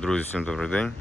Друзі, всім добрий день.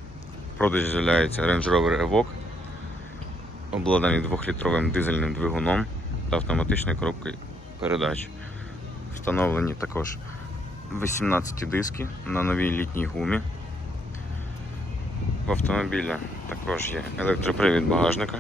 В продажі з'являється Range Rover Evoque, обладнаний 2-літровим дизельним двигуном та автоматичною коробкою передач. Встановлені також 18 диски на новій літній гумі. В автомобілі також є електропривід багажника,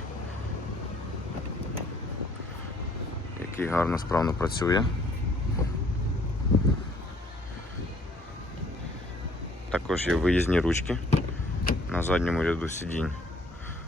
який гарно справно працює. Також є виїзні ручки на задньому ряду сидінь.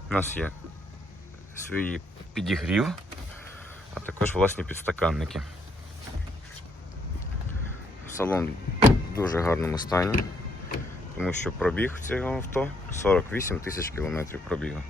У нас є свій підігрів, а також власні підстаканники. Салон в дуже гарному стані, тому що пробіг цього авто 48 тисяч кілометрів пробігу.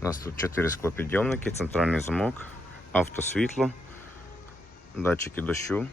У нас тут 4 склопідйомники, центральний замок, автосвітло, датчики дощу,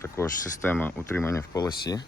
також система утримання в полосі.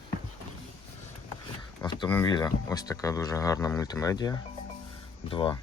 Автомобіля ось така дуже гарна мультимедіа. Два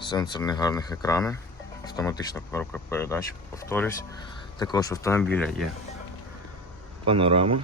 сенсорних гарних екрани, автоматична коробка передач, повторюсь. Також в автомобіля є панорама.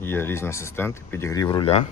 Є різні асистенти, підігрів руля.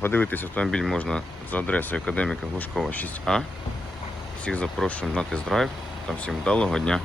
Подивитись автомобіль можна за адресою Академіка Глушкова 6А. Всіх запрошуємо на тест-драйв Там всім вдалого дня.